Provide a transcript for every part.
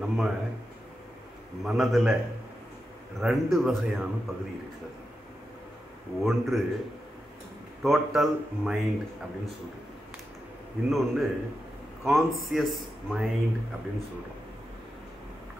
நம்ம மனதில் ரெண்டு வகையான பகுதி இருக்கிறது. ஒன்று டோட்டல் மைண்ட் அப்படின்னு சொல்கிறோம் இன்னொன்று கான்சியஸ் மைண்ட் அப்படின்னு சொல்கிறோம்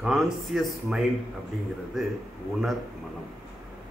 கான்சியஸ் மைண்ட் அப்படிங்கிறது உணர் மனம்.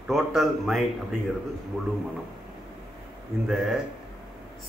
டோட்டல் மைண்ட் அப்படிங்கிறது முழு மனம். இந்த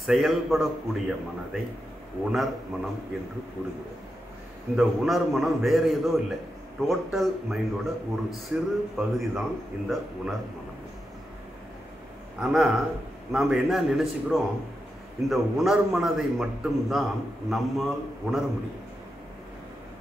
செயல்படக்கூடிய மனதை உணர் மனம் என்று கூறுகிறோம். இந்த உணர் மனம் வேற ஏதோ இல்லை. டோட்டல் மைண்டோட ஒரு சிறு பகுதி தான் இந்த உணர் மனம். ஆனால் நாம் என்ன நினச்சிக்கிறோம்? இந்த உணர் மனதை மட்டும்தான் நம்மால் உணர முடியும்.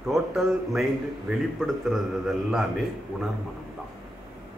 டோட்டல் மைண்டு வெளிப்படுத்துறது எல்லாமே உணர் மனம் தான்.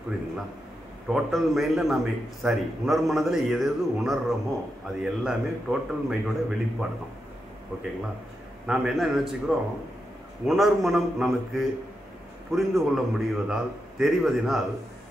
புரியுதுங்களா? டோட்டல் மைண்டில் நாம் சாரி உணர் மனதில் எது எது உணர்கிறோமோ அது எல்லாமே டோட்டல் மைண்டோட வெளிப்பாடு தான். ஓகேங்களா? நாம் என்ன நினச்சிக்கிறோம்? உணர்மனம் நமக்கு புரிந்து கொள்ள முடிவதால் தெரிவதனால்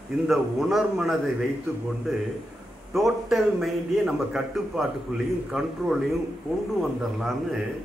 இந்த உணர்மனதை வைத்து வைத்துக்கொண்டு டோட்டல் மைண்டையே நம்ம கட்டுப்பாட்டுக்குள்ளேயும் கண்ட்ரோல்லையும் கொண்டு வந்துடலான்னு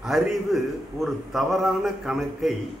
அறிவு ஒரு தவறான கணக்கை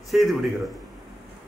செய்து விடுகிறது.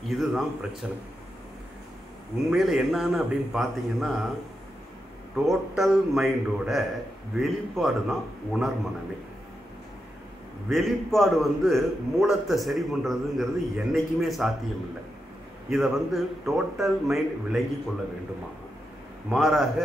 இதுதான் பிரச்சனை. உண்மையில் என்னன்னு அப்படின்னு பார்த்தீங்கன்னா டோட்டல் மைண்டோட வெளிப்பாடு தான் உணர்மனமே. வெளிப்பாடு வந்து மூலத்தை சரி பண்ணுறதுங்கிறது என்றைக்குமே சாத்தியம் இல்லை இதை வந்து டோட்டல் மைண்ட் விளங்கி கொள்ள வேண்டுமா? மாறாக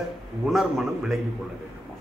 உணர்மனம் விளங்கி கொள்ள வேண்டுமா?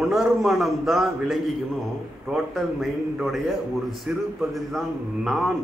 உணர்மனம் தான் விளங்கிக்கணும். டோட்டல் மைண்டோடைய ஒரு சிறு பகுதி தான் நான்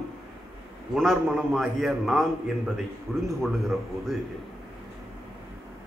உணர்மனமாகிய நான் என்பதை புரிந்து கொள்ளுகிற போது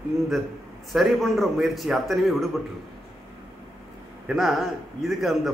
இந்த சரி பண்ணுற முயற்சி அத்தனையுமே விடுபட்டுருக்கு ஏன்னா இதுக்கு அந்த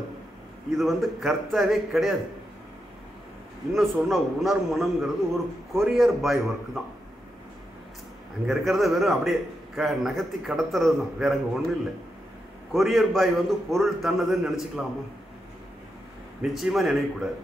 இது வந்து கர்த்தாவே கிடையாது. இன்னும் சொன்னால் உணர் மனம்ங்கிறது ஒரு கொரியர் பாய் ஒர்க்கு தான். அங்கே இருக்கிறத வெறும் அப்படியே க நகர்த்தி கடத்துறது தான். வேற அங்கே ஒன்றும் இல்லை. கொரியர் பாய் வந்து பொருள் தன்னதுன்னு நினச்சிக்கலாமா? நிச்சயமாக நினைக்கக்கூடாது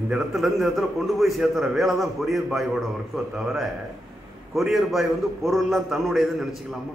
இந்த இடத்துல இருந்து இந்த இடத்துல கொண்டு போய் சேர்த்துற வேலை தான் கொரியர் பாயோட ஒர்க்கோ தவிர கொரியர் பாய் வந்து பொருள்லாம் தன்னுடையதுன்னு நினச்சிக்கலாமா?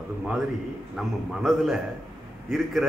அது மாதிரி நம்ம மனதில் இருக்கிற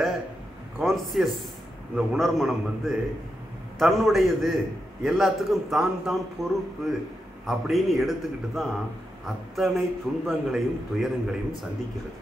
கான்சியஸ் இந்த உணர்மனம் வந்து தன்னுடையது எல்லாத்துக்கும் தான் தான் பொறுப்பு அப்படின்னு எடுத்துக்கிட்டு தான் அத்தனை துன்பங்களையும் துயரங்களையும் சந்திக்கிறது.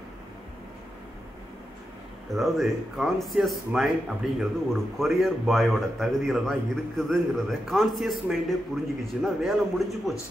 அதாவது கான்சியஸ் மைண்ட் அப்படிங்கிறது ஒரு கொரியர் பாயோட தகுதியில் தான் இருக்குதுங்கிறத கான்சியஸ் மைண்டே புரிஞ்சுக்கிச்சுன்னா வேலை முடிஞ்சு போச்சு.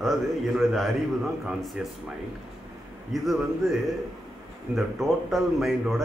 அதாவது என்னுடைய அறிவு தான் கான்சியஸ் மைண்ட் இது வந்து இந்த டோட்டல் மைண்டோட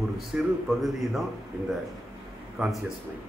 ஒரு சிறு பகுதி தான் இந்த கான்சியஸ் மைண்ட்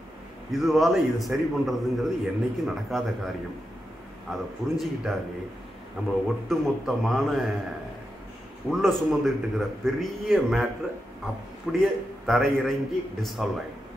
இதுவால் இது சரி பண்ணுறதுங்கிறது என்றைக்கும் நடக்காத காரியம். அதை புரிஞ்சுக்கிட்டாலே நம்ம ஒட்டுமொத்தமான உள்ளே சுமந்துக்கிட்டு இருக்கிற பெரிய மேட்ரு அப்படியே தரையிறங்கி டிசால்வ் ஆகிடும்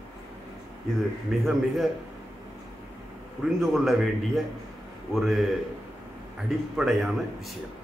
இது மிக மிக புரிந்து கொள்ள வேண்டிய ஒரு அடிப்படையான விஷயம்.